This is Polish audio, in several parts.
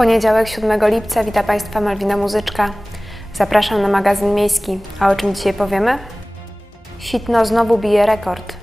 poniedziałek 7 lipca wita Państwa Malwina Muzyczka. Zapraszam na magazyn miejski. A o czym dzisiaj powiemy? Sitno znowu bije rekord.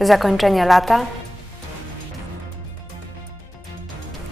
Zakończenie lata.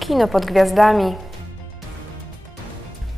Kino pod gwiazdami.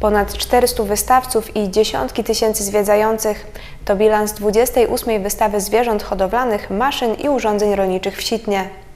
Ponad 400 wystawców i dziesiątki tysięcy zwiedzających to bilans 28. wystawy zwierząt hodowlanych, maszyn i urządzeń rolniczych w Sitnie.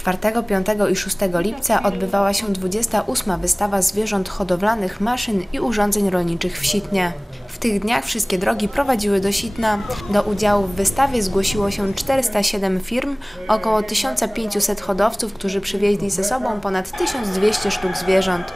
4, 5 i 6 lipca odbywała się 28. wystawa zwierząt hodowlanych, maszyn i urządzeń rolniczych w Sitnie. W tych dniach wszystkie drogi prowadziły do Sitna. Do udziału w wystawie zgłosiło się 407 firm, około 1500 hodowców, którzy przywieźli ze sobą ponad 1200 sztuk zwierząt.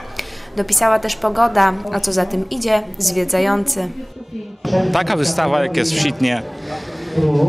Dopisała też pogoda, a co za tym idzie, zwiedzający. Taka wystawa, jak jest w Sitnie,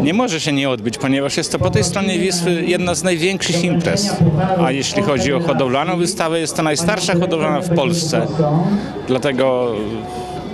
nie może się nie odbyć, ponieważ jest to po tej stronie Wisły jedna z największych imprez. A jeśli chodzi o hodowlaną wystawę, jest to najstarsza hodowlana w Polsce. Dlatego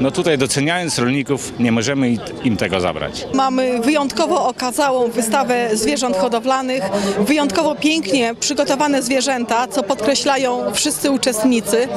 no tutaj doceniając rolników nie możemy im tego zabrać. Mamy wyjątkowo okazałą wystawę zwierząt hodowlanych, wyjątkowo pięknie przygotowane zwierzęta, co podkreślają wszyscy uczestnicy.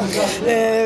E,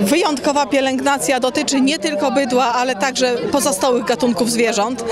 Wyjątkowa pielęgnacja dotyczy nie tylko bydła, ale także pozostałych gatunków zwierząt.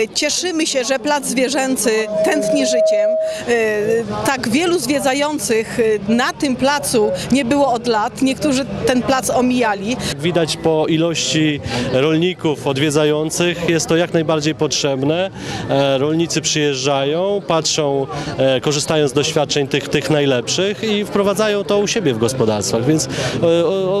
E, Cieszymy się, że plac zwierzęcy tętni życiem. E, Tak wielu zwiedzających na tym placu nie było od lat. Niektórzy ten plac omijali. Widać po ilości rolników odwiedzających jest to jak najbardziej potrzebne. E, Rolnicy przyjeżdżają, patrzą, e, korzystają z doświadczeń tych, tych najlepszych i wprowadzają to u siebie w gospodarstwach, więc e, o-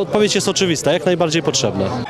odpowiedź jest oczywista, jak najbardziej potrzebna.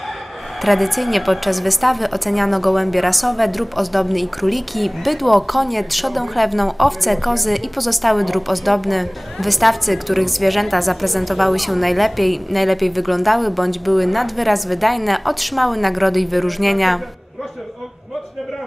Tradycyjnie podczas wystawy oceniano gołębie rasowe, drób ozdobny i króliki, bydło, konie, trzodę chlewną, owce, kozy i pozostały drób ozdobny. Wystawcy, których zwierzęta zaprezentowały się najlepiej, najlepiej wyglądały bądź były nad wyraz wydajne, otrzymały nagrody i wyróżnienia.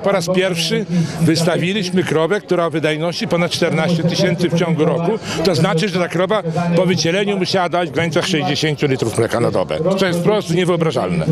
Po raz pierwszy wystawiliśmy krowę, która o wydajności ponad 14 tysięcy w ciągu roku. To znaczy, że ta krowa po wycieleniu musiała dać w granicach 60 litrów mleka na dobę. To jest po prostu niewyobrażalne.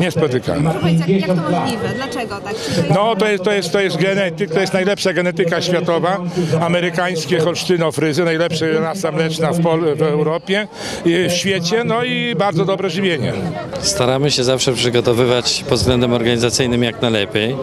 Niespotykane. Jak, jak to możliwe? Dlaczego tak? No to jest, to jest, to jest genetyk, to jest najlepsza genetyka światowa. Amerykańskie holsztynofryzy, najlepsza rasa mleczna w, Pol- w Europie, i w świecie, no i bardzo dobre żywienie. Staramy się zawsze przygotowywać pod względem organizacyjnym jak najlepiej.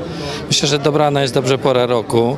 Myślę, że dobrana jest dobrze pora roku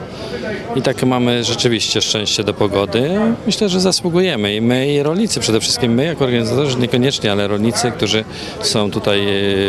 i tak mamy rzeczywiście szczęście do pogody. Myślę, że zasługujemy i my i rolnicy przede wszystkim, my jako organizatorzy niekoniecznie, ale rolnicy, którzy są tutaj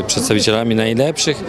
e, przedstawicielami najlepszych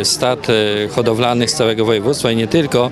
e, stad e, hodowlanych z całego województwa i nie tylko.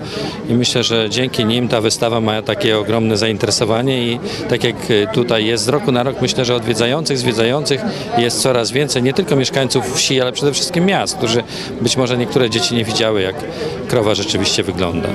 I myślę, że dzięki nim ta wystawa ma takie ogromne zainteresowanie i tak jak tutaj jest z roku na rok, myślę, że odwiedzających, zwiedzających jest coraz więcej, nie tylko mieszkańców wsi, ale przede wszystkim miast, którzy być może niektóre dzieci nie widziały, jak krowa rzeczywiście wygląda.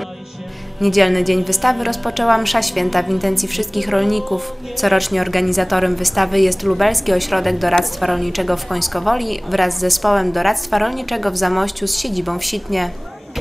Niedzielny dzień wystawy rozpoczęła msza święta w intencji wszystkich rolników. Corocznie organizatorem wystawy jest Lubelski Ośrodek Doradztwa Rolniczego w Końskowoli wraz z zespołem Doradztwa Rolniczego w Zamościu z siedzibą w Sitnie.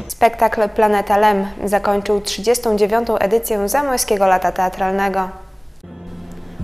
Spektakl Planeta Lem zakończył 39. edycję Zamojskiego Lata Teatralnego.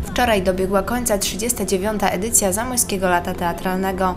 Wczoraj dobiegła końca 39. edycja Zamojskiego Lata Teatralnego.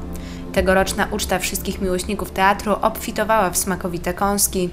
Tegoroczna uczta wszystkich miłośników teatru obfitowała w smakowite kąski.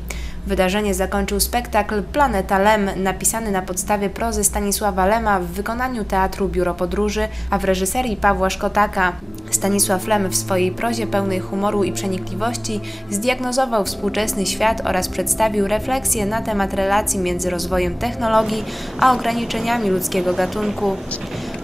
Wydarzenie zakończył spektakl Planeta Lem, napisany na podstawie prozy Stanisława Lema w wykonaniu Teatru Biuro Podróży, a w reżyserii Pawła Szkotaka. Stanisław Lem w swojej prozie pełnej humoru i przenikliwości zdiagnozował współczesny świat oraz przedstawił refleksje na temat relacji między rozwojem technologii a ograniczeniami ludzkiego gatunku.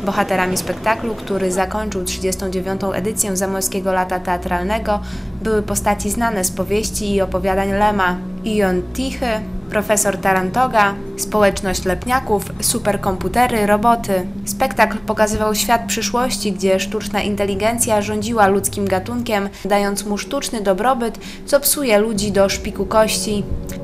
Bohaterami spektaklu, który zakończył 39. edycję Zamojskiego Lata Teatralnego, były postaci znane z powieści i opowiadań Lema. Ion Tichy, profesor Tarantoga, społeczność lepniaków, superkomputery, roboty. Spektakl pokazywał świat przyszłości, gdzie sztuczna inteligencja rządziła ludzkim gatunkiem, dając mu sztuczny dobrobyt, co psuje ludzi do szpiku kości.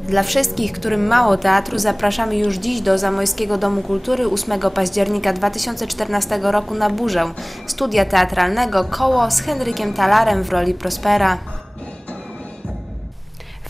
Dla wszystkich, którym mało teatru, zapraszamy już dziś do Zamojskiego Domu Kultury 8 października 2014 roku na Burzę, studia teatralnego Koło z Henrykiem Talarem w roli Prospera.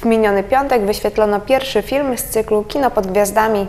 W miniony piątek wyświetlono pierwszy film z cyklu Kino pod gwiazdami.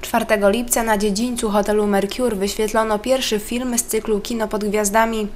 4 lipca na dziedzińcu hotelu Mercure wyświetlono pierwszy film z cyklu Kino pod gwiazdami.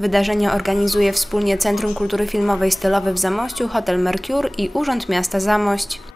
Wydarzenie organizuje wspólnie Centrum Kultury Filmowej Stylowy w Zamościu, Hotel Mercure i Urząd Miasta Zamość.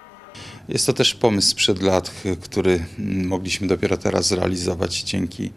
Jest to też pomysł sprzed lat, ch- który mm, mogliśmy dopiero teraz zrealizować dzięki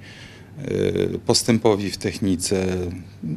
y, postępowi w technice.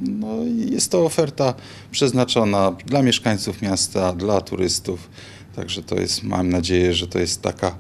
No, jest to oferta przeznaczona dla mieszkańców miasta, dla turystów. Także to jest, mam nadzieję, że to jest taka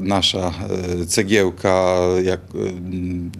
nasza e, cegiełka jak, mm,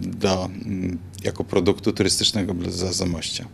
jako produktu turystycznego dla Zamościa.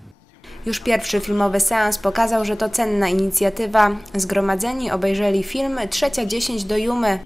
Już pierwszy filmowy seans pokazał, że to cenna inicjatywa. Zgromadzeni obejrzeli film Trzecia 10 do Jumy.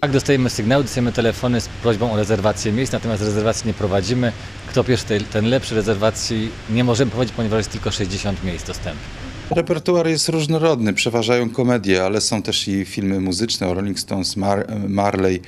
Tak, dostajemy sygnały, dostajemy telefony z prośbą o rezerwację miejsc, natomiast rezerwacji nie prowadzimy. Kto pierwszy, ten- lepszy rezerwacji nie możemy prowadzić, ponieważ jest tylko 60 miejsc dostępnych. Repertuar jest różnorodny, przeważają komedie, ale są też i filmy muzyczne, Rolling Stones, Mar Marley,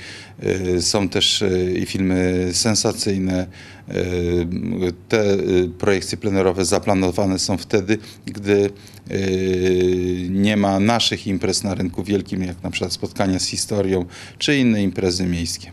y, są też y, i filmy sensacyjne. Y, Te projekcje plenerowe zaplanowane są wtedy, gdy nie ma naszych imprez na rynku wielkim, jak na przykład spotkania z historią, czy inne imprezy miejskie.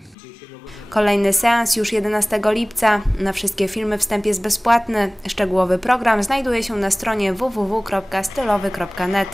Kolejny seans już 11 lipca. Na wszystkie filmy wstęp jest bezpłatny. Szczegółowy program znajduje się na stronie www.stylowy.net.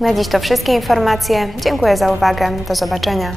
Na dziś to wszystkie informacje. Dziękuję za uwagę. Do zobaczenia.